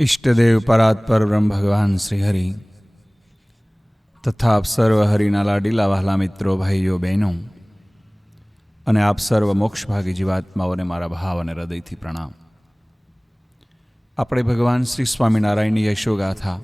ઈષ્ટદેવ પરાત્પર બ્રહ્મ ભગવાન શ્રી હરિ તથા આપ સર્વ હરિના લાડીલા વહાલા મિત્રો, ભાઈઓ, બહેનો. અને આપ સર્વ મોક્ષભાગી જીવાત્માઓને મારા ભાવ અને હૃદયથી પ્રણામ. આપણે ભગવાન શ્રી સ્વામિનારાયણની યશોગાથા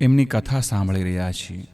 એમની કથા સાંભળી રહ્યા છીએ.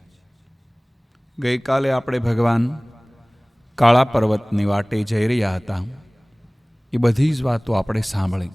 ગઈકાલે આપણે ભગવાન કાળા પર્વતની વાટે જઈ રહ્યા હતા. એ બધી જ વાતો આપણે સાંભળી.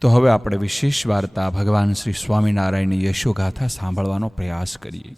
તો હવે આપણે વિશેષ વાર્તા ભગવાન શ્રી સ્વામિનારાયણની યશોગાથા સાંભળવાનો પ્રયાસ કરીએ.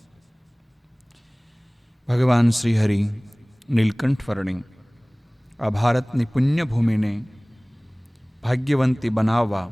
ભગવાન શ્રી હરિ નીલકંઠ વર્ણિ આ ભારતની પુણ્યભૂમિને ભાગ્યવંતી બનાવવા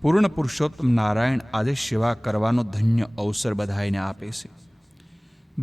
પૂર્ણ પુરુષોત્તમ નારાયણ આજે સેવા કરવાનો ધન્ય અવસર બધાઈને આપે છે.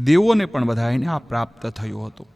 દેવોને પણ બધાઈને આ પ્રાપ્ત થયો હતો.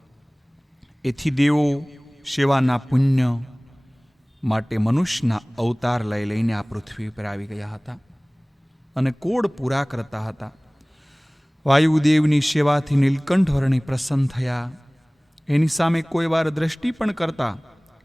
એથી દેવો સેવાના પુણ્ય માટે મનુષ્યના અવતાર લઈ લઈને આ પૃથ્વી પર આવી ગયા હતા અને કોડ પૂરા કરતા હતા. વાયુદેવની સેવાથી નીલકંઠવર્ણી પ્રસન્ન થયા. એની સામે કોઈ વાર દ્રષ્ટિ પણ કરતા,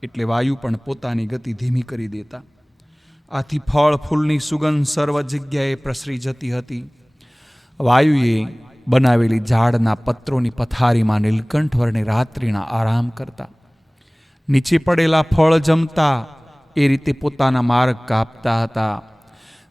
એટલે વાયુ પણ પોતાની ગતિ ધીમી કરી દેતા. આથી ફળ ફૂલની સુગંધ સર્વ જગ્યાએ પ્રસરી જતી હતી. વાયુએ બનાવેલી ઝાડના પત્રોની પથારીમાં નીલકંઠવર્ણે રાત્રિના આરામ કરતા. નીચે પડેલા ફળ જમતા, એ રીતે પોતાના માર્ગ કાપતા હતા.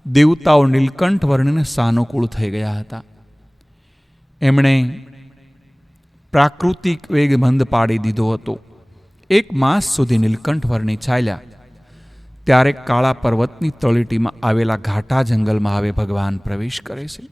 દેવતાઓ નીલકંઠ વર્ણને સાનુકૂળ થઈ ગયા હતા. એમણે પ્રાકૃતિક વેગ બંધ પાડી દીધો હતો. એક માસ સુધી નીલકંઠ વર્ણી ચાલ્યા. ત્યારે કાળા પર્વતની તળેટીમાં આવેલા ઘાટા જંગલમાં હવે ભગવાન પ્રવેશ કરે છે.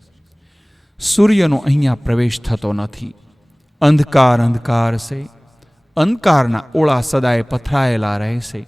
સૂર્યનો અહીંયા પ્રવેશ થતો નથી. અંધકાર અંધકાર છે. અંધકારના ઓળા સદાય પથરાયેલા રહેશે.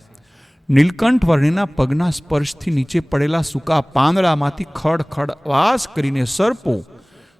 નીલકંઠ વર્ણિના પગના સ્પર્શથી નીચે પડેલા સૂકા પાંદડામાંથી ખડ ખડ વાસ કરીને સર્પો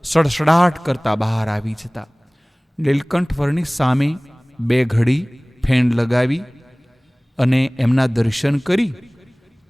સડસડાટ કરતા બહાર આવી જતા. નીલકંઠ વર્ણિ સામે બે ઘડી ફેન લગાવી અને એમના દર્શન કરી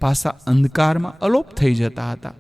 પાસા અંધકારમાં અલોપ થઈ જતા હતા.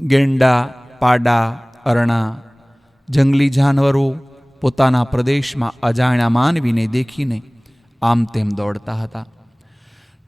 ગેંડા, પાડા, અરણા, જંગલી જાનવરો પોતાના પ્રદેશમાં અજાણ્યા માનવીને દેખીને આમ તેમ દોડતા હતા.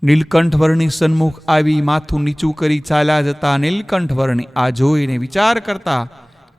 નીલકંઠવર્ણી સન્મુખ આવી માથું નીચું કરી ચાલ્યા જતા નીલકંઠવર્ણી આ જોઈને વિચાર કરતા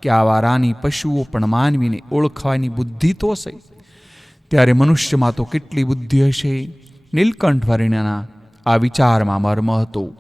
કે આવા રાની પશુઓ પણ માનવીને ઓળખવાની બુદ્ધિ તો હશે. ત્યારે મનુષ્યમાં તો કેટલી બુદ્ધિ હશે? નીલકંઠવર્ણના આ વિચારમાં મર્મ હતો.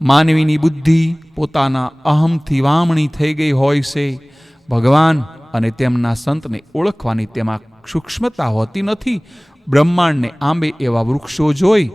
માનવીની બુદ્ધિ પોતાના અહમથી વામણી થઈ ગઈ હોય છે. ભગવાન અને તેમના સંતને ઓળખવાની તેમાં સૂક્ષ્મતા હોતી નથી. બ્રહ્માંડને આંબે એવા વૃક્ષો જોઈ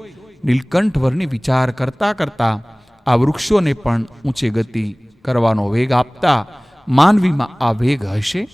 નીલકંઠવરની વિચાર કરતા કરતા આ વૃક્ષોને પણ ઊંચે ગતિ કરવાનો વેગ આપતા માનવીમાં આ વેગ હશે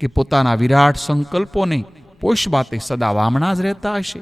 કે પોતાના વિરાટ સંકલ્પોને પોષબાતે સદા વામણા જ રહેતા હશે.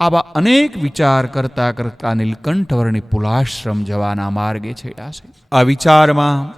આવા અનેક વિચાર કરતા કરતા નીલકંઠવર્ણી પુલાશ્રમ જવાના માર્ગે છેડ્યા છે. આ વિચારમાં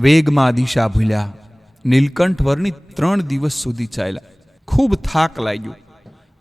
વેગમાં દિશા ભૂલ્યા. નીલકંઠવર્ણી ત્રણ દિવસ સુધી ચાલ્યા. ખૂબ થાક લાગ્યો.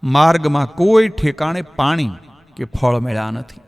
માર્ગમાં કોઈ ઠેકાણે પાણી કે ફળ મળ્યા નથી.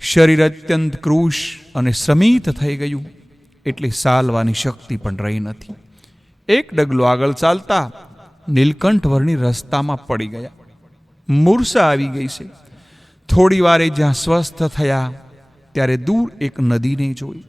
શરીર અત્યંત ક્રૂશ અને શ્રમિત થઈ ગયું, એટલે સાલવાની શક્તિ પણ રહી નથી. એક ડગલો આગળ ચાલતા નીલકંઠવરની રસ્તામાં પડી ગયા. મૂર્છા આવી ગઈ છે. થોડી વારે જ્યાં સ્વસ્થ થયા, ત્યારે દૂર એક નદીને જોઈ.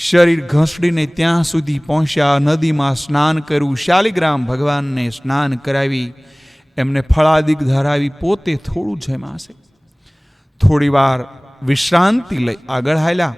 શરીર ઘસડીને ત્યાં સુધી પહોંચ્યા, નદીમાં સ્નાન કર્યું. શાલિગ્રામ ભગવાનને સ્નાન કરાવી. એમને ફળાદિક ધરાવી. પોતે થોડું જમાશે થોડી વાર વિશ્રાંતિ લઈ આગળ હાલ્યા.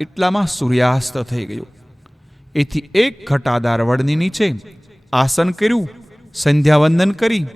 એટલામાં સૂર્યાસ્ત થઈ ગયો. એથી એક ઘટાદાર વડની નીચે આસન કર્યું, સંધ્યાવંદન કરી.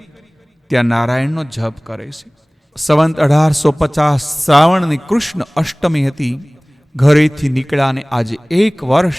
ત્યાં નારાયણનો જપ કરે છે. સંવંત અઢારસો પચાસ શ્રાવણની કૃષ્ણ અષ્ટમી હતી. ઘરેથી નીકળ્યાને આજે એક વર્ષ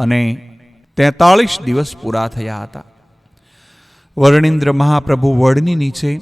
અને તેતાળીસ દિવસ પૂરા થયા હતા. વર્ણિન્દ્ર મહાપ્રભુ વડની નીચે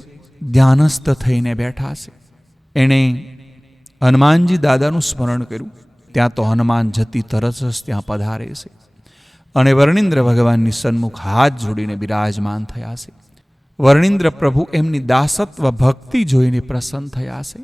ધ્યાનસ્થ થઈને બેઠા છે. એણે હનુમાનજી દાદાનું સ્મરણ કર્યું. ત્યાં તો હનુમાન જતી તરત જ ત્યાં પધારે છે. અને વર્ણિન્દ્ર ભગવાનની સન્મુખ હાથ જોડીને બિરાજમાન થયા છે. વર્ણિન્દ્ર પ્રભુ એમની દાસત્વ ભક્તિ જોઈને પ્રસન્ન થયા છે.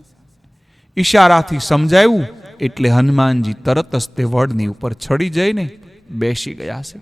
ઈશારાથી સમજાયું એટલે હનુમાનજી તરત જ તે વડની ઉપર ચડી જઈને બેસી ગયા છે.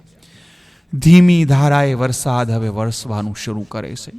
ધીમી ધારાએ વરસાદ હવે વરસવાનું શરૂ કરે છે.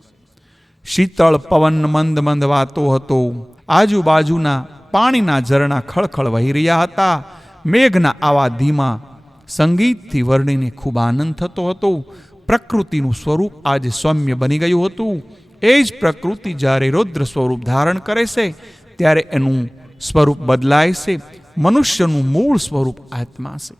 શીતળ, પવન, મંદ મંદ વાતો હતો. આજુબાજુના પાણીના ઝરણા ખળખળ વહી રહ્યા હતા. મેઘના આવા ધીમા સંગીતથી વર્ણીને ખૂબ આનંદ થતો હતો. પ્રકૃતિનું સ્વરૂપ આજે સૌમ્ય બની ગયું હતું. એ જ પ્રકૃતિ જ્યારે રૌદ્ર સ્વરૂપ ધારણ કરે છે, ત્યારે એનું સ્વરૂપ બદલાય છે. મનુષ્યનું મૂળ સ્વરૂપ આત્મા છે.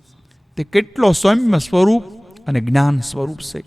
તે કેટલો સૌમ્ય સ્વરૂપ અને જ્ઞાન સ્વરૂપ છે.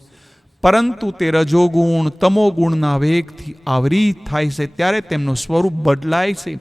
પરંતુ તે રજોગુણ, તમોગુણના વેગથી આવરી થાય છે. ત્યારે તેમનું સ્વરૂપ બદલાય છે.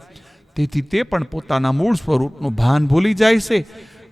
તેથી તે પણ પોતાના મૂળ સ્વરૂપનું ભાન ભૂલી જાય છે.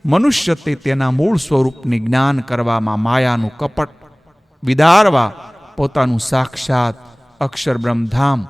મનુષ્ય તે તેના મૂળ સ્વરૂપની જ્ઞાન કરવામાં માયાનું કપટ વિદારવા પોતાનું સાક્ષાત અક્ષર બ્રહ્મધામ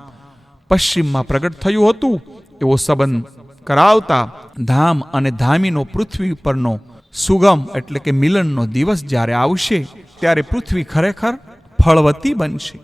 પશ્ચિમમાં પ્રગટ થયું હતું. એવો સંબંધ કરાવતા ધામ અને ધામીનો પૃથ્વી પરનો સુગમ એટલે કે મિલનનો દિવસ જ્યારે આવશે, ત્યારે પૃથ્વી ખરેખર ફળવતી બનશે.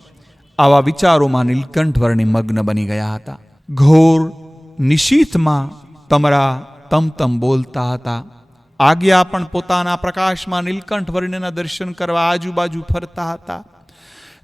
આવા વિચારોમાં નીલકંઠ નીલકંઠવર્ણી મગ્ન બની ગયા હતા. ઘોર નિશીથમાં તમરા તમતમ બોલતા હતા. આજ્ઞા પણ પોતાના પ્રકાશમાં નીલકંઠ વર્ણના દર્શન કરવા આજુબાજુ ફરતા હતા.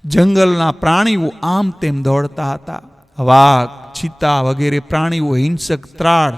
જંગલના પ્રાણીઓ આમ તેમ દોડતા હતા. વાઘ ચિત્તા વગેરે પ્રાણીઓ, હિંસક, ત્રાળ,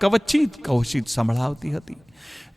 કવચિત કૌશિત સંભળાવતી હતી.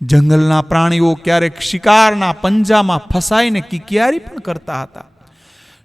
જંગલના પ્રાણીઓ ક્યારેક શિકારના પંજામાં ફસાઈને કિકિયારી પણ કરતા હતા.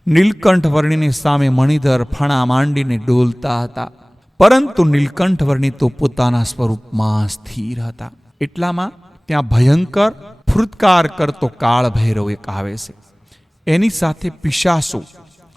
નીલકંઠ વર્ણિની સામે મણિધર ફણા માંડીને ડોલતા હતા. પરંતુ નીલકંઠ વર્ણિ તો પોતાના સ્વરૂપમાં સ્થિર હતા. એટલામાં ત્યાં ભયંકર ફૃતકાર કરતો કાળ ભૈરવ એક આવે છે. એની સાથે પિશાસો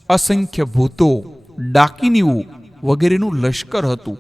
અસંખ્ય ભૂતો ડાકીનીઓ વગેરેનું લશ્કર હતું.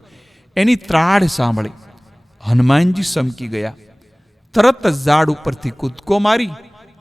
એની ત્રાડ સાંભળી હનુમાનજી સમકી ગયા. તરત જ ઝાડ ઉપરથી કૂદકો મારી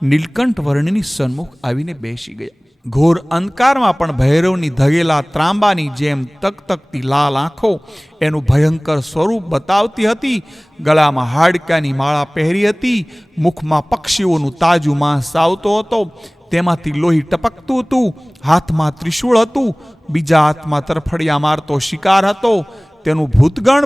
નીલકંઠ વર્ણની સન્મુખ આવીને બેસી ગયા. ઘોર અંધકારમાં પણ ભૈરવની ધગેલા ત્રાંબાની જેમ તકતકતી લાલ આંખો એનું ભયંકર સ્વરૂપ બતાવતી હતી. ગળામાં હાડકાની માળા પહેરી હતી. મુખમાં પક્ષીઓનું તાજું માંસ આવતો હતો. તેમાંથી લોહી ટપકતું હતું, હાથમાં ત્રિશૂળ હતું, બીજા હાથમાં તરફડિયા મારતો શિકાર હતો. તેનું ભૂતગણ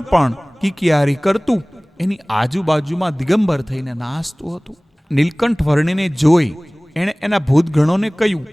પણ કિકિયારી કરતું, એની આજુબાજુમાં દિગંબર થઈને નાસતું હતું. નીલકંઠ વર્ણિને જોઈ એણે એના ભૂતગણોને કહ્યું,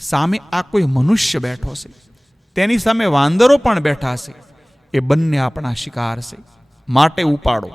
સામે આ કોઈ મનુષ્ય બેઠો છે? તેની સામે વાંદરો પણ બેઠા છે. એ બંને આપણા શિકાર છે. માટે ઉપાડો.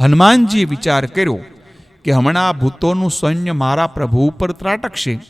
હનુમાનજીએ વિચાર કર્યો કે હમણાં આ ભૂતોનું સૈન્ય મારા પ્રભુ ઉપર ત્રાટકશે.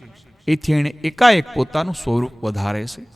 એથી એણે એકાએક પોતાનું સ્વરૂપ વધારે છે.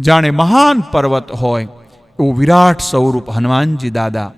જાણે મહાન પર્વત હોય એવું વિરાટ સ્વરૂપ હનુમાનજી દાદા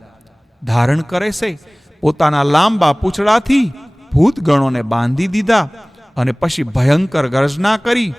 ધારણ કરે છે. પોતાના લાંબા પૂંછડાથી ભૂતગણોને બાંધી દીધા અને પછી ભયંકર ગર્જના કરી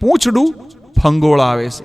પૂંછડું ફંગોળાવે છે.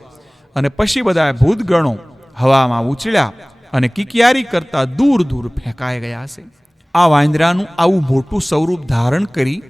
અને પછી બધા ભૂતગણો હવામાં ઉછળ્યા અને કિકિયારી કરતા દૂર દૂર ફેંકાઈ ગયા છે. આ વાંદરાનું આવું મોટું સ્વરૂપ ધારણ કરી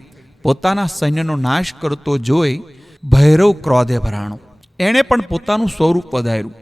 પોતાના સૈન્યનો નાશ કરતો જોઈ ભૈરવ ક્રોધે ભરાણો એણે પણ પોતાનું સ્વરૂપ વધાર્યું.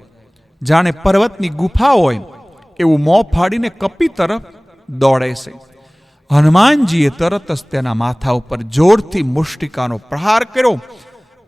જાણે પર્વતની ગુફા હોય એવું મોં ફાડીને કપી તરફ દોડે છે. હનુમાનજીએ તરત જ તેના માથા ઉપર જોરથી મુષ્ટિકાનો પ્રહાર કર્યો.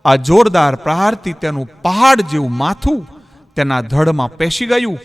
આ જોરદાર પ્રહારથી તેનું પહાડ જેવું માથું તેના ધડમાં પેશી ગયું.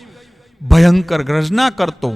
ભયંકર ગર્જના કરતો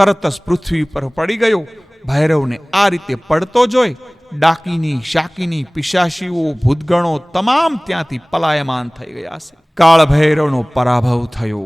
તરત જ પૃથ્વી પર પડી ગયો. ભૈરવને આ રીતે પડતો જોઈ ડાકીની, શાકીની પિશાશીઓ ભૂતગણો તમામ ત્યાંથી પલાયમાન થઈ ગયા છે. કાળ ભૈરવનો પરાભવ થયો.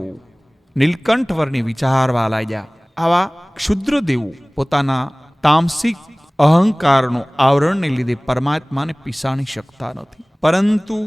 નીલકંઠવરને વિચારવા લાગ્યા, આવા ક્ષુદ્ર દેવો પોતાના તામસિક અહંકારનો આવરણને લીધે પરમાત્માને પીસાણી શકતા નથી. પરંતુ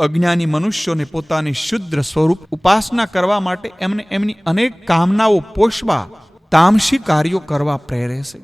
અજ્ઞાની મનુષ્યોને પોતાની શુદ્ર સ્વરૂપ ઉપાસના કરવા માટે એમને એમની અનેક કામનાઓ પોષવા તામસી કાર્યો કરવા પ્રેરે છે.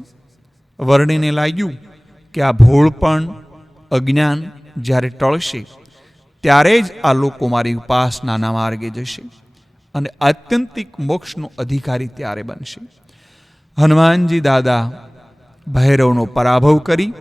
વર્ણીને લાગ્યું કે આ ભોળપણ, અજ્ઞાન જ્યારે ટળશે, ત્યારે જ આ લોકો મારી ઉપાસનાના માર્ગે જશે અને આત્યંતિક મોક્ષનો અધિકારી ત્યારે બનશે. હનુમાનજી દાદા ભૈરવનો પરાભવ કરી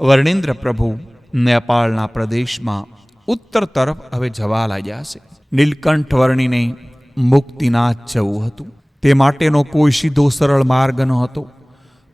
વર્ણેન્દ્ર પ્રભુ નેપાળના પ્રદેશમાં ઉત્તર તરફ હવે જવા લાગ્યા છે. નીલકંઠ વર્ણીને મુક્તિનાથ જવું હતું. તે માટેનો કોઈ સીધો સરળ માર્ગ ન હતો.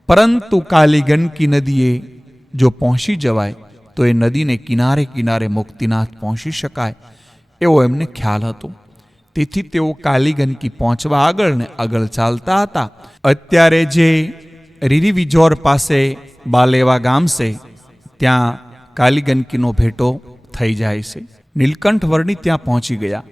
પરંતુ કાલી ગંદકી નદીએ જો પહોંચી જવાય, તો એ નદીને કિનારે કિનારે મુક્તિનાથ પહોંચી શકાય એવો એમને ખ્યાલ હતો. તેથી તેઓ કાલી ગંદકી પહોંચવા આગળ ને આગળ ચાલતા હતા. અત્યારે જે રીરી પાસે બાલેવા ગામ છે, ત્યાં કાલી ગંદકીનો ભેટો થઈ જાય છે. નીલકંઠ વર્ણી ત્યાં પહોંચી ગયા.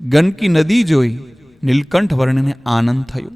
ગનકી નદી જોઈ નીલકંઠ વર્ણને આનંદ થયો.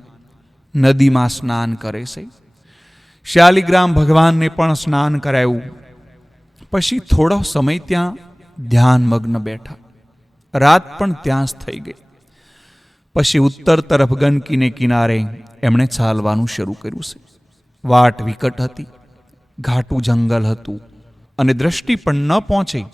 નદીમાં સ્નાન કરે છે. શાલિગ્રામ ભગવાનને પણ સ્નાન કરાયું. પછી થોડો સમય ત્યાં ધ્યાનમગ્ન બેઠા. રાત પણ ત્યાં જ થઈ ગઈ. પછી ઉત્તર તરફ ગંદકીને કિનારે એમણે ચાલવાનું શરૂ કર્યું છે. વાટ વિકટ હતી. ઘાટું જંગલ હતું. અને દ્રષ્ટિ પણ ન પહોંચે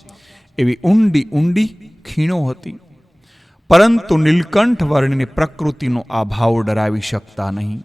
એવી ઊંડી ઊંડી ખીણો હતી. પરંતુ નીલકંઠ વર્ણને પ્રકૃતિનો આ ભાવ ડરાવી શકતા નહીં.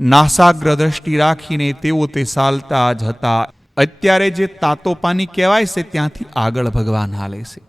નાસાગ્ર દ્રષ્ટિ રાખીને તેઓ તે ચાલતા જ હતા. અત્યારે જે તાતો પાની કહેવાય છે, ત્યાંથી આગળ ભગવાન હાલે છે.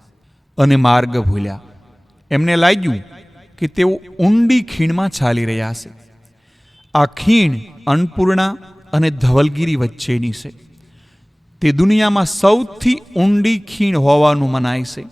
અને માર્ગ ભૂલ્યા. એમને લાગ્યું કે તેઓ ઊંડી ખીણમાં ચાલી રહ્યા છે. આ ખીણ અન્નપૂર્ણા અને ધવલગીરી વચ્ચેની છે. તે દુનિયામાં સૌથી ઊંડી ખીણ હોવાનું મનાય છે.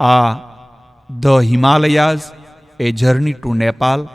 આ the Himalayas, a journey to Nepal,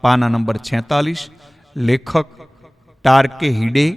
પાના નંબર છેતાલીસ, લેખક ટાર્કે હિડે,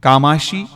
કામાશી,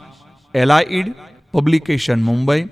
એલાઇડ, પબ્લિકેશન મુંબઈ,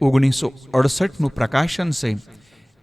ઓગણીસો અડસઠનું પ્રકાશન છે.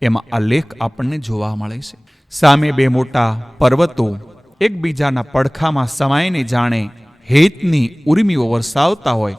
એમાં આ લેખ આપણને જોવા મળે છે. સામે બે મોટા પર્વતો, એકબીજાના પડખામાં સમાયને જાણે હેતની ઉર્મીઓ વરસાવતા હોય,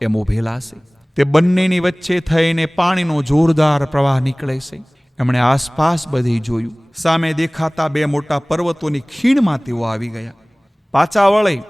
એમ ઉભેલા છે. તે બંનેની વચ્ચે થઈને પાણીનો જોરદાર પ્રવાહ નીકળે છે. એમણે આસપાસ બધી જોયું. સામે દેખાતા બે મોટા પર્વતોની ખીણમાં તેઓ આવી ગયા. પાછા વળે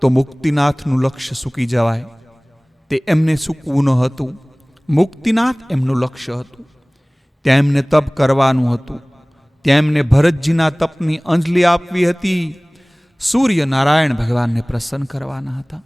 તો મુક્તિનાથનું લક્ષ્ય સૂકી જવાય. તે એમને સૂકવું ન હતું. મુક્તિનાથ એમનું લક્ષ્ય હતું. ત્યાં એમને તપ કરવાનું હતું. ત્યાં એમને ભરતજીના તપની અંજલિ આપવી હતી. સૂર્ય નારાયણ ભગવાનને પ્રસન્ન કરવાના હતા.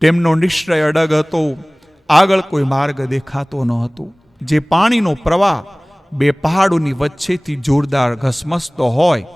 તેમનો નિશ્ચય અડગ હતો. આગળ કોઈ માર્ગ દેખાતો ન હતો. જે પાણીનો પ્રવાહ બે પહાડોની વચ્ચેથી જોરદાર ઘસમસતો હોય,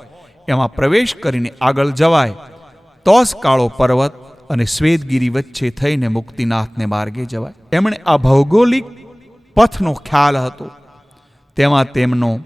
એમાં પ્રવેશ કરીને આગળ જવાય. તો જ કાળો પર્વત અને શ્વેતગીરી વચ્ચે થઈને મુક્તિનાથને માર્ગે જવાય. એમણે આ ભૌગોલિક પથનો ખ્યાલ હતો. તેમાં તેમનો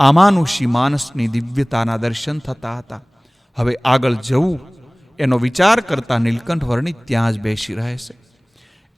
આમાનુષી માનસની દિવ્યતાના દર્શન થતા હતા. હવે આગળ જવું, એનો વિચાર કરતા નીલકંઠ વર્ણિ ત્યાં જ બેસી રહે છે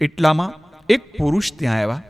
એટલામાં એક પુરુષ ત્યાં આવ્યા.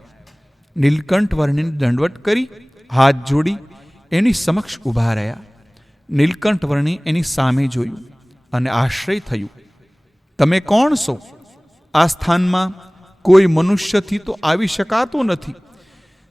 નીલકંઠ વર્ણિને દંડવટ કરી, હાથ જોડી, એની સમક્ષ ઊભા રહ્યા. નીલકંઠ વર્ણિ એની સામે જોયું અને આશ્રય થયું. તમે કોણ છો? આ સ્થાનમાં કોઈ મનુષ્યથી તો આવી શકાતો નથી.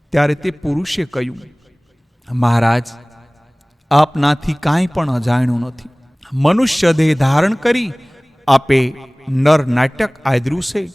ત્યારે તે પુરુષે કહ્યું, મહારાજ, આપનાથી કાંઈ પણ અજાણ્યું નથી. મનુષ્ય દેહ ધારણ કરી આપે નર નાટક આદર્યું છે.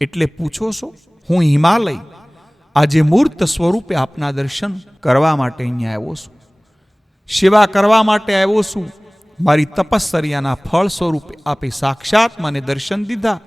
એટલે પૂછો છો, હું હિમાલય આજે મૂર્ત સ્વરૂપે આપના દર્શન કરવા માટે અહીંયા આવ્યો છું. સેવા કરવા માટે આવ્યો છું. મારી તપસ્સરિયાના ફળ સ્વરૂપે આપે સાક્ષાત મને દર્શન દીધા.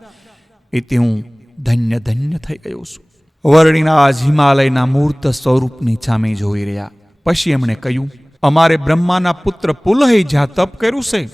એથી હું ધન્ય ધન્ય થઈ ગયો છું. વર્ણિના આજ હિમાલયના મૂર્ત સ્વરૂપની સામે જોઈ રહ્યા. પછી એમણે કહ્યું, અમારે બ્રહ્માના પુત્ર પુલહે જ્યાં તપ કર્યું છે,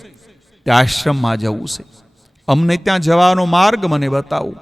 ત્યાં આશ્રમમાં જવું છે. અમને ત્યાં જવાનો માર્ગ મને બતાવો.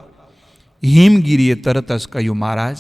હિમગીરીએ તરત જ કહ્યું, મહારાજ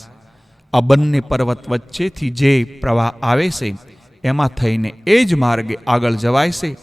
આ બંને પર્વત વચ્ચેથી જે પ્રવાહ આવે છે, એમાં થઈને એ જ માર્ગે આગળ જવાય છે.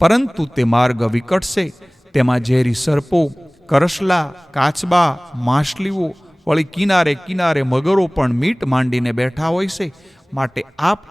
પરંતુ તે માર્ગ વિકટશે તેમાં ઝેરી સર્પો, કરસલા, કાચબા, માછલીઓ વળી કિનારે કિનારે મગરો પણ મીટ માંડીને બેઠા હોય છે. માટે આપ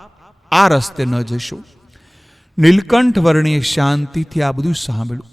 આ રસ્તે ન જશો. નીલકંઠ વર્ણીએ શાંતિથી આ બધું સાંભળ્યું.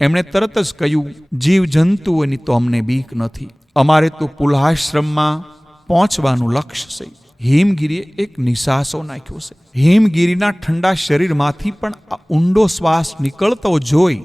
એમણે તરત જ કહ્યું જીવ જંતુઓની તો અમને બીક નથી. અમારે તો પુલાશ્રમમાં પહોંચવાનું લક્ષ્ય છે. હિમગીરીએ એક નિશાસો નાખ્યો છે. હિમગીરીના ઠંડા શરીરમાંથી પણ આ ઊંડો શ્વાસ નીકળતો જોઈ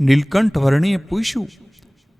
નીલકંઠ વર્ણીએ પૂછ્યું,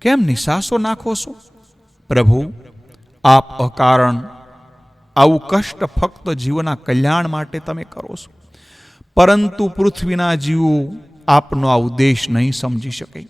કેમ નિશાસો નાખો છો? પ્રભુ, આપ અકારણ, આવું કષ્ટ ફક્ત જીવના કલ્યાણ માટે તમે કરો છો. પરંતુ પૃથ્વીના જીવો આપનો આ ઉદ્દેશ નહીં સમજી શકે.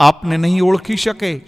આપને નહીં ઓળખી શકે.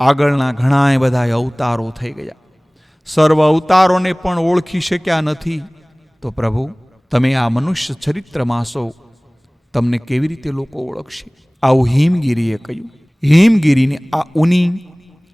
આગળના ઘણા બધા અવતારો થઈ ગયા. સર્વ અવતારોને પણ ઓળખી શક્યા નથી. તો પ્રભુ, તમે આ મનુષ્ય ચરિત્રમાં છો તમને કેવી રીતે લોકો ઓળખશે? આવું હિમગીરીએ કહ્યું. હિમગીરીને આ ઉની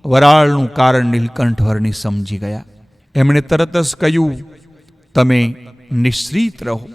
વરાળનું કારણ નીલકંઠવરની સમજી ગયા. એમણે તરત જ કહ્યું, તમે નિશ્રિત રહો.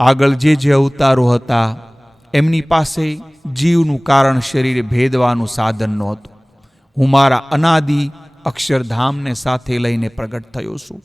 આગળ જે જે અવતારો હતા, એમની પાસે જીવનું કારણ શરીરે ભેદવાનું સાધન નહોતું. હું મારા અનાદિ અક્ષરધામને સાથે લઈને પ્રગટ થયો છું.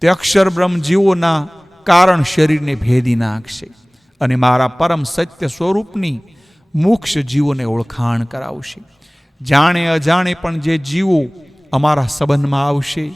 તે અક્ષર બ્રહ્મ જીવોના કારણ શરીરને ભેદી નાખશે અને મારા પરમ સત્ય સ્વરૂપની મોક્ષ જીવોને ઓળખાણ કરાવશે. જાણે અજાણે પણ જે જીવો અમારા સંબંધમાં આવશે,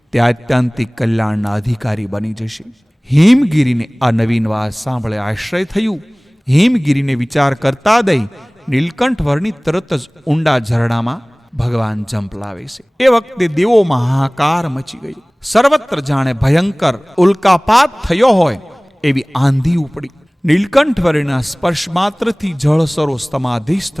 તે આત્યંતિક કલ્યાણના અધિકારી બની જશે. હિમગીરીને આ નવીન વાત સાંભળે આશ્રય થયું. હિમગીરીને વિચાર કરતા દઈ નીલકંઠ વર્ણિત તરત જ ઊંડા ઝરણામાં ભગવાન જંપલાવે છે. એ વખતે દેવો મહાકાર મચી ગયો. સર્વત્ર જાણે ભયંકર ઉલ્કાપાત થયો હોય એવી આંધી ઉપડી. નીલકંઠ વર્ણિના સ્પર્શ માત્રથી જળસરો સમાધિસ્થ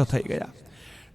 થઈ ગયા.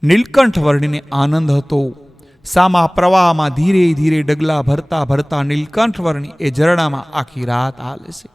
નીલકંઠ વર્ણિને આનંદ હતો. સામા પ્રવાહમાં ધીરે ધીરે ડગલા ભરતા ભરતા નીલકંઠ વર્ણિ એ ઝરણામાં આખી રાત હાલે છે.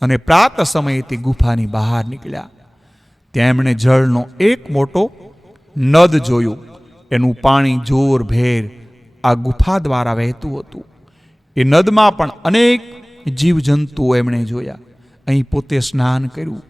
અને પ્રાત સમયે તે ગુફાની બહાર નીકળ્યા. તેમણે જળનો એક મોટો નદ જોયું. એનું પાણી જોર ભેર આ ગુફા દ્વારા વહેતું હતું. એ નદમાં પણ અનેક જીવજંતુઓ એમણે જોયા. અહીં પોતે સ્નાન કર્યું.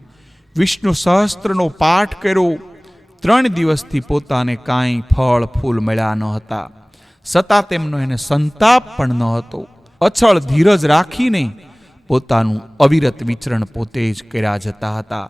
વિષ્ણુ સહસ્ત્રનો પાઠ કર્યો. ત્રણ દિવસથી પોતાને કાંઈ ફળ, ફૂલ મળ્યા ન હતા. છતાં તેમનો એને સંતાપ પણ ન હતો. અછળ ધીરજ રાખીને પોતાનું અવિરત વિચરણ પોતે જ કર્યા જતા હતા.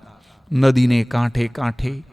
નદીને કાંઠે કાંઠે,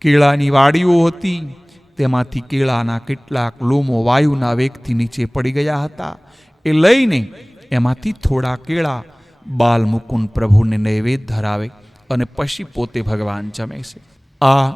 કેળાની વાડીઓ હતી. તેમાંથી કેળાના કેટલાક લોમો વાયુના વેગથી નીચે પડી ગયા હતા. એ લઈને એમાંથી થોડા કેળા બાલ મુકુંદ પ્રભુને નૈવેદ્ય ધરાવે અને પછી પોતે ભગવાન જમે છે. આ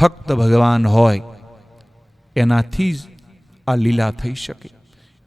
ફક્ત ભગવાન હોય એનાથી જ આ લીલા થઈ શકે.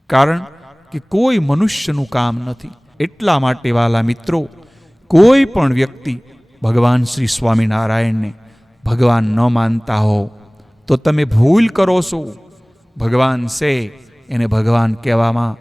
કારણ કે કોઈ મનુષ્યનું કામ નથી. એટલા માટે વાલા મિત્રો, કોઈ પણ વ્યક્તિ ભગવાન શ્રી સ્વામિનારાયણને ભગવાન ન માનતા હો તો તમે ભૂલ કરો છો. ભગવાન છે એને ભગવાન કહેવામાં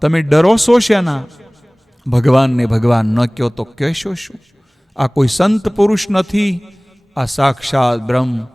તમે ડરો છો શેના? ભગવાનને ભગવાન ન કહો તો કહેશો શું? આ કોઈ સંત પુરુષ નથી. આ સાક્ષાત બ્રહ્મ,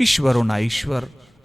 ઈશ્વરોના ઈશ્વર,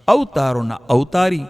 અવતારોના અવતારી,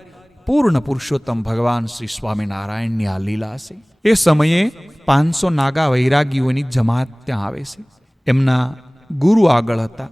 પૂર્ણ પુરુષોત્તમ ભગવાન શ્રી સ્વામિનારાયણની આ લીલા છે. એ સમયે પાંચસો નાગા વૈરાગીઓની જમાત ત્યાં આવે છે. એમના ગુરુ આગળ હતા.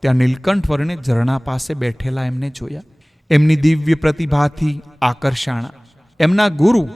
ત્યાં નીલકંઠ વર્ણે ઝરણા પાસે બેઠેલા એમને જોયા. એમની દિવ્ય પ્રતિભાથી આકર્ષાણા. એમના ગુરુ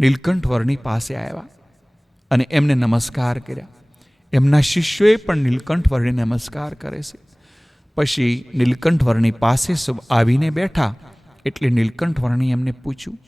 નીલકંઠ વર્ણી પાસે આવ્યા અને એમને નમસ્કાર કર્યા. એમના શિષ્યોએ પણ નીલકંઠ વર્ણિને નમસ્કાર કરે છે. પછી નીલકંઠ વર્ણી પાસે સૌ આવીને બેઠા એટલે નીલકંઠ વર્ણી એમને પૂછ્યું,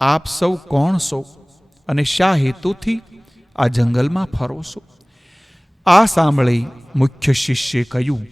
આપ સૌ કોણ છો અને શા હેતુથી આ જંગલમાં ફરો છો? આ સાંભળી મુખ્ય શિષ્યે કહ્યું,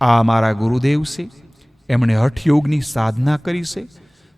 આ મારા ગુરુદેવ છે. એમણે હઠયોગની સાધના કરી છે.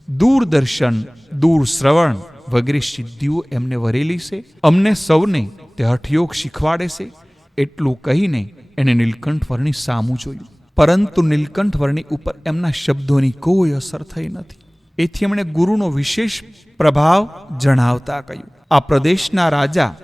દૂરદર્શન દૂર શ્રવણ વગેરે સિદ્ધિઓ એમને વરેલી છે. અમને સૌને તે હઠયોગ શીખવાડે છે. એટલું કહીને એને નીલકંઠવર્ણી સામું જોયું. પરંતુ નીલકંઠવર્ણી ઉપર એમના શબ્દોની કોઈ અસર થઈ નથી. એથી એમણે ગુરુનો વિશેષ પ્રભાવ જણાવતા કહ્યું, આ પ્રદેશના રાજા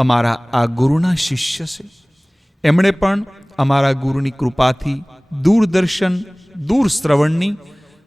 અમારા આ ગુરુના શિષ્ય છે. એમણે પણ અમારા ગુરુની કૃપાથી દૂરદર્શન દૂર શ્રવણની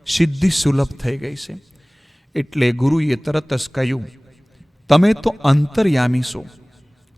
સિદ્ધિ સુલભ થઈ ગઈ છે. એટલે ગુરુએ તરત જ કહ્યું, તમે તો અંતર્યામી છો.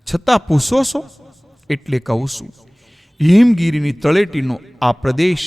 છતાં પૂછો છો? એટલે કહું છું, હિમગીરીની તળેટીનો આ પ્રદેશ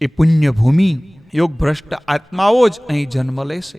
એ પુણ્યભૂમિ, યોગભ્રષ્ટ આત્માઓ જ અહીં જન્મ લેશે.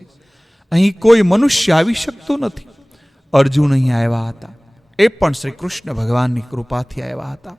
અહીં કોઈ મનુષ્ય આવી શકતો નથી. અર્જુન અહીં આવ્યા હતા. એ પણ શ્રી કૃષ્ણ ભગવાનની કૃપાથી આવ્યા હતા.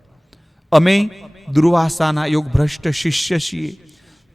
અમે દુર્વાસાના યોગભ્રષ્ટ શિષ્ય છીએ.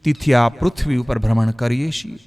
તેથી આ પૃથ્વી ઉપર ભ્રમણ કરીએ છીએ.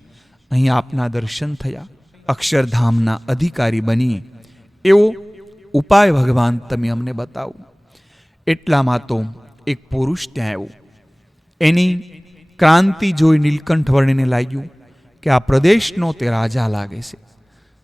અહીં આપના દર્શન થયા. અક્ષરધામના અધિકારી બનીએ. એવો ઉપાય ભગવાન તમે અમને બતાવો. એટલામાં તો એક પુરુષ ત્યાં આવ્યો. એની ક્રાંતિ જોઈ નીલકંઠ વર્ણીને લાગ્યું કે આ પ્રદેશનો તે રાજા લાગે છે.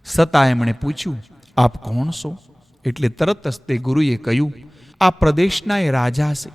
સતા એમણે પૂછ્યું, આપ કોણ છો? એટલે તરત જ તે ગુરુએ કહ્યું, આ પ્રદેશના એ રાજા છે,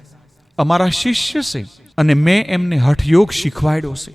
અમારા શિષ્ય છે અને મેં એમને હઠયોગ શીખવાડ્યો છે.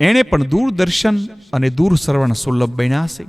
એણે પણ દૂરદર્શન અને દૂર શ્રવણ સુલભ બન્યા છે.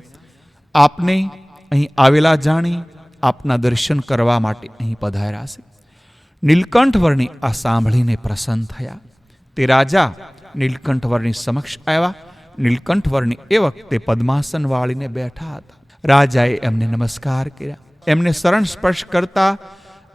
આપને અહીં આવેલા જાણી આપના દર્શન કરવા માટે અહીં પધાર્યા છે. નીલકંઠવર્ણી આ સાંભળીને પ્રસન્ન થયા. તે રાજા નીલકંઠવર્ણી સમક્ષ આવ્યા. નીલકંઠવર્ણી એ વખતે પદ્માસન વાળીને બેઠા હતા. રાજાએ એમને નમસ્કાર કર્યા. એમને શરણ સ્પર્શ કરતા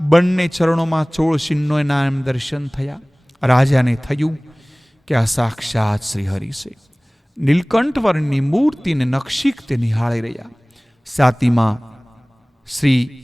બંને ચરણોમાં ચોળ ચિહ્નોના એમ દર્શન થયા. રાજાને થયું કે આ સાક્ષાત શ્રી હરિ છે. નીલકંઠ વર્ણની મૂર્તિને નક્ષિક તે નિહાળી રહ્યા. સાતીમાં શ્રી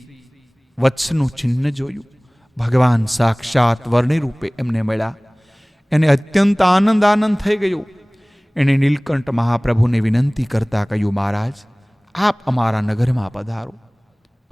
વત્સનું ચિહ્ન જોયું. ભગવાન સાક્ષાત વર્ણિ રૂપે એમને મળ્યા. એને અત્યંત આનંદ આનંદ થઈ ગયો. એણે નીલકંઠ મહાપ્રભુને વિનંતી કરતા કહ્યું, મહારાજ, આપ અમારા નગરમાં પધારો.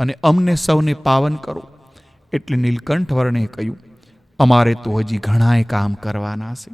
અને અમને સૌને પાવન કરો, એટલે નીલકંઠ વર્ણે કહ્યું, અમારે તો હજી ઘણાય કામ કરવાના છે.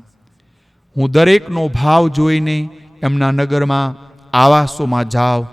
હું દરેકનો ભાવ જોઈને એમના નગરમાં આવાસોમાં જાઉં,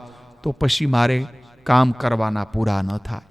તો પછી મારે કામ કરવાના પૂરા ન થાય.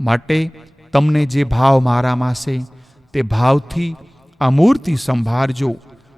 માટે તમને જે ભાવ મારામાં છે, તે ભાવથી આ મૂર્તિ સંભાળજો.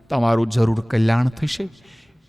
તમારું જરૂર કલ્યાણ થશે.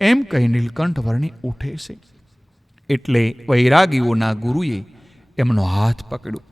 એમ કહી નીલકંઠ વર્ણે ઉઠે છે. એટલે વૈરાગીઓના ગુરુએ એમનો હાથ પકડ્યો.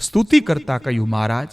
સ્તુતિ કરતા કહ્યું, મહારાજ,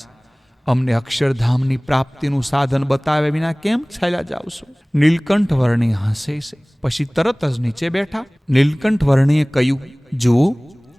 અમને અક્ષરધામની પ્રાપ્તિનું સાધન બતાવ્યા વિના કેમ છેલા જાવ છો? નીલકંઠ વર્ણી હસે છે. પછી તરત જ નીચે બેઠા. નીલકંઠ વર્ણીએ કહ્યું, જુઓ,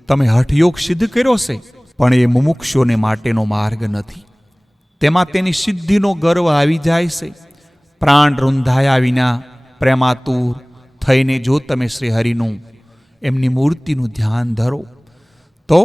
તમે હઠયોગ સિદ્ધ કર્યો છે, પણ એ મુમુક્ષોને માટેનો માર્ગ નથી. તેમાં તેની સિદ્ધિનો ગર્વ આવી જાય છે. પ્રાણ રૂંધાયા વિના પ્રેમાતુર થઈને જો તમે શ્રી હરિનું એમની મૂર્તિનું ધ્યાન ધરો તો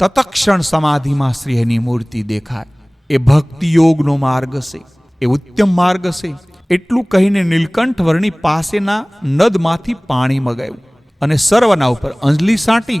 તતક્ષણ સમાધિમાં શ્રીની મૂર્તિ દેખાય. એ ભક્તિ યોગનો માર્ગ છે, એ ઉત્તમ માર્ગ છે. એટલું કહીને નીલકંઠ વર્ણી પાસેના નદમાંથી પાણી મગાવ્યું અને સર્વના ઉપર અંજલી સાંટી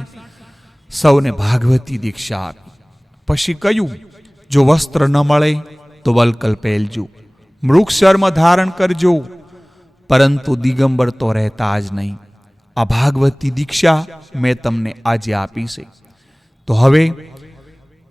સૌને ભાગવતી દીક્ષા આપી. પછી કહ્યું, જો વસ્ત્ર ન મળે તો વલકલ પહેલજો. મૃક્ષર્મ ધારણ કરજો, પરંતુ દિગંબર તો રહેતા જ નહીં. આ ભાગવતી દીક્ષા મેં તમને આજે આપી છે. તો હવે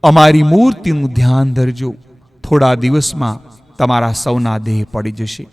અમારી મૂર્તિનું ધ્યાન ધરજો. થોડા દિવસમાં તમારા સૌના દેહ પડી જશે.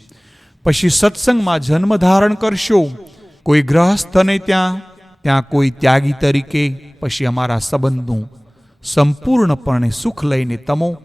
પછી સત્સંગમાં જન્મ ધારણ કરશો. કોઈ ગ્રહસ્થને ત્યાં ત્યાં કોઈ ત્યાગી તરીકે પછી અમારા સંબંધનું સંપૂર્ણપણે સુખ લઈને તમો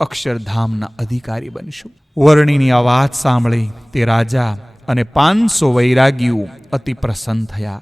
અક્ષરધામના અધિકારી બનશો. વર્ણિની આ વાત સાંભળી તે રાજા અને પાંચસો વૈરાગીઓ અતિ પ્રસન્ન થયા.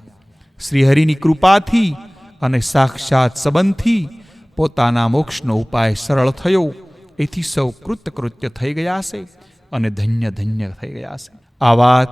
શ્રીહરિની કૃપાથી અને સાક્ષાત સંબંધથી પોતાના મોક્ષનો ઉપાય સરળ થયો. એથી સૌ કૃતકૃત્ય થઈ ગયા છે અને ધન્ય ધન્ય થઈ ગયા છે. આ વાત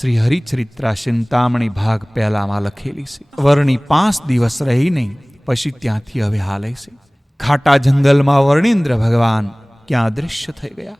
શ્રી હરિચરિત્રા ચિંતામણી ભાગ પહેલામાં લખેલી છે. વર્ણી પાંચ દિવસ રહીને પછી ત્યાંથી હવે હાલે છે. ખાટા જંગલમાં વર્ણિન્દ્ર ભગવાન ક્યાં અદૃશ્ય થઈ ગયા?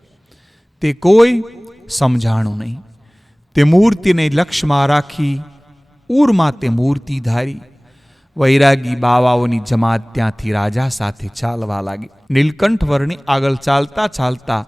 તે કોઈ સમજાણું નહીં. તે મૂર્તિને લક્ષમાં રાખી ઉરમાં તે મૂર્તિ ધારી. વૈરાગી બાવાઓની જમાત ત્યાંથી રાજા સાથે ચાલવા લાગી. નીલકંઠ વર્ણી આગળ ચાલતા ચાલતા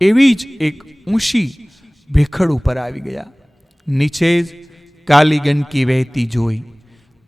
એવી જ એક ઊંચી ભેખડ ઉપર આવી ગયા. નીચે જ કાલી ગંદકી વહેતી જોઈ,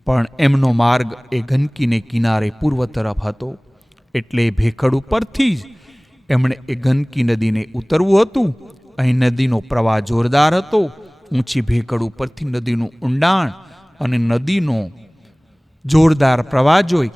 પણ એમનો માર્ગ એ ગંદકીને કિનારે પૂર્વ તરફ હતો. એટલે ભેખડ ઉપરથી જ એમણે એ ગંદકી નદીને ઉતરવું હતું. અહીં નદીનો પ્રવાહ જોરદાર હતો. ઊંચી ભેકડ ઉપરથી નદીનું ઊંડાણ અને નદીનો જોરદાર પ્રવાહ જોઈ.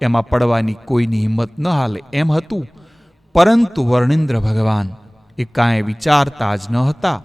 એમાં પડવાની કોઈની હિંમત ન હાલે એમ હતું. પરંતુ વર્ણિન્દ્ર ભગવાન એ કાંઈ વિચારતા જ ન હતા.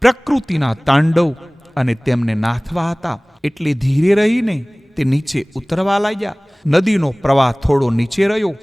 પ્રકૃતિના તાંડવ અને તેમને નાથવા હતા. એટલે ધીરે રહીને તે નીચે ઉતરવા લાગ્યા. નદીનો પ્રવાહ થોડો નીચે રહ્યો.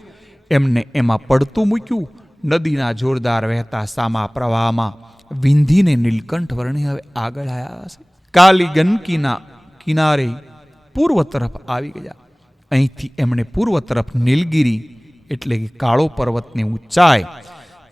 એમને એમાં પડતું મૂક્યું. નદીના જોરદાર વહેતા સામા પ્રવાહમાં વિંધીને નીલકંઠ વર્ણી હવે આગળ આવ્યા છે કાલી ગંદકીના કિનારે પૂર્વ તરફ આવી ગયા. અહીંથી એમણે પૂર્વ તરફ નીલગીરી એટલે કે કાળો પર્વતની ઊંચાઈ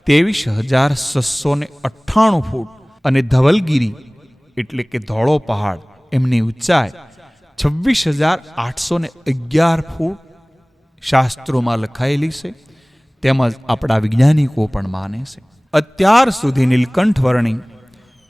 ત્રેવીસ હજાર છસો ને અઠ્ઠાણું ફૂટ અને ધવલગીરી એટલે કે ધોળો પહાડ એમની ઊંચાઈ છવ્વીસ હજાર આઠસો ને અગિયાર ફૂટ. શાસ્ત્રોમાં લખાયેલી છે તેમજ આપણા વૈજ્ઞાનિકો પણ માને છે. અત્યાર સુધી નીલકંઠ વર્ણી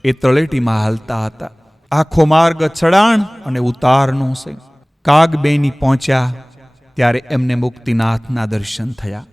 એ તળેટીમાં હાલતા હતા. આખો માર્ગ ચડાણ અને ઉતારનો છે. કાગબેની પહોંચ્યા ત્યારે એમને મુક્તિનાથના દર્શન થયા.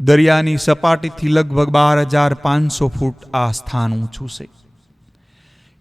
દરિયાની સપાટીથી લગભગ બાર હજાર પાંચસો ફૂટ આ સ્થાન ઊંચું છે.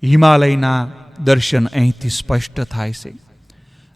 હિમાલયના દર્શન અહીંથી સ્પષ્ટ થાય છે.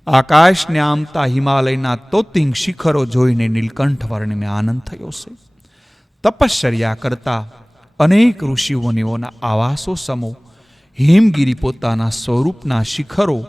આકાશને આમતા હિમાલયના તોતિંગ શિખરો જોઈને નીલકંઠ વર્ણને આનંદ થયો છે. તપશ્ચર્યા કરતા અનેક ઋષિઓનીઓના આવાસો સમો, હિમગીરી પોતાના સ્વરૂપના શિખરો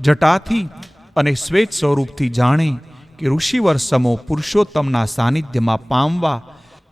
જટાથી અને શ્વેત સ્વરૂપથી જાણે કે ઋષિવર સમો પુરુષોત્તમના સાનિધ્યમાં પામવા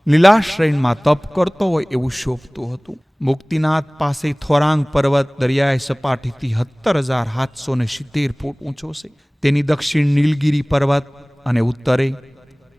લીલાશ્રયમાં તપ કરતો હોય એવું શોભતું હતું. મુક્તિનાથ પાસે થોરાંગ પર્વત દરિયાઈ સપાટીથી સત્તર હજાર સાતસો ને સિત્તેર ફૂટ ઊંચો છે. તેની દક્ષિણ નીલગિરી પર્વત અને ઉત્તરે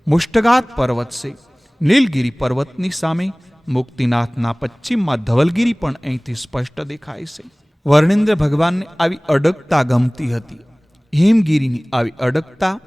મુષ્ટગાત પર્વત છે. નીલગિરી પર્વતની સામે મુક્તિનાથના પશ્ચિમમાં ધવલગીરી પણ અહીંથી સ્પષ્ટ દેખાય છે. વર્ણેન્દ્ર ભગવાનને આવી અડગતા ગમતી હતી. હિમગીરીની આવી અડગતા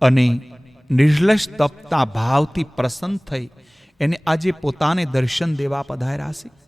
અને નિર્લશ તપતા ભાવથી પ્રસન્ન થઈ એને આજે પોતાને દર્શન દેવા પધાર્યા છે.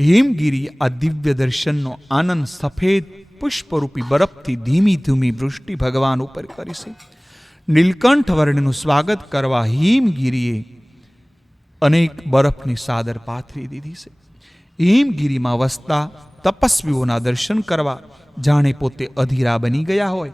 હિમગીરી આ દિવ્ય દર્શનનો આનંદ સફેદ પુષ્પરૂપી બરફથી ધીમી ધીમી વૃષ્ટિ ભગવાન ઉપર કરી છે. નીલકંઠ વર્ણનું સ્વાગત કરવા હિમગીરીએ અનેક બરફની સાદર પાથરી દીધી છે. હિમગીરીમાં વસતા તપસ્વીઓના દર્શન કરવા જાણે પોતે અધીરા બની ગયા હોય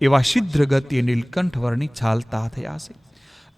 એવા શીઘ્ર ગતિએ નીલકંઠ વર્ણી ચાલતા થયા છે.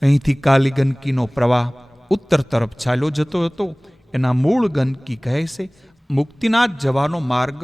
અહીંથી કાલીગંદકીનો પ્રવાહ ઉત્તર તરફ ચાલ્યો જતો હતો. એના મૂળ ગંદકી કહે છે, મુક્તિનાથ જવાનો માર્ગ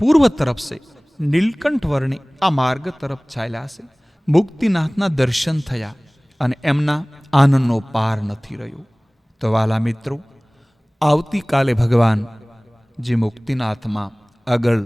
પૂર્વ તરફ છે, નીલકંઠ વર્ણી આ માર્ગ તરફ ચાલ્યા છે. મુક્તિનાથના દર્શન થયા અને એમના આનંદનો પાર નથી રહ્યો. તો વાલા મિત્રો, આવતીકાલે ભગવાન જે મુક્તિનાથમાં આગળ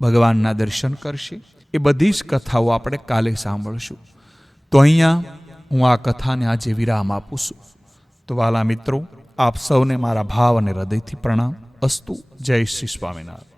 ભગવાનના દર્શન કરશે, એ બધી જ કથાઓ આપણે કાલે સાંભળશું. તો અહીંયા હું આ કથાને આજે વિરામ આપું છું. તો વાલા મિત્રો આપ સૌને મારા ભાવ અને હૃદયથી પ્રણામ. અસ્તુ. જય શ્રી સ્વામિનારાયણ.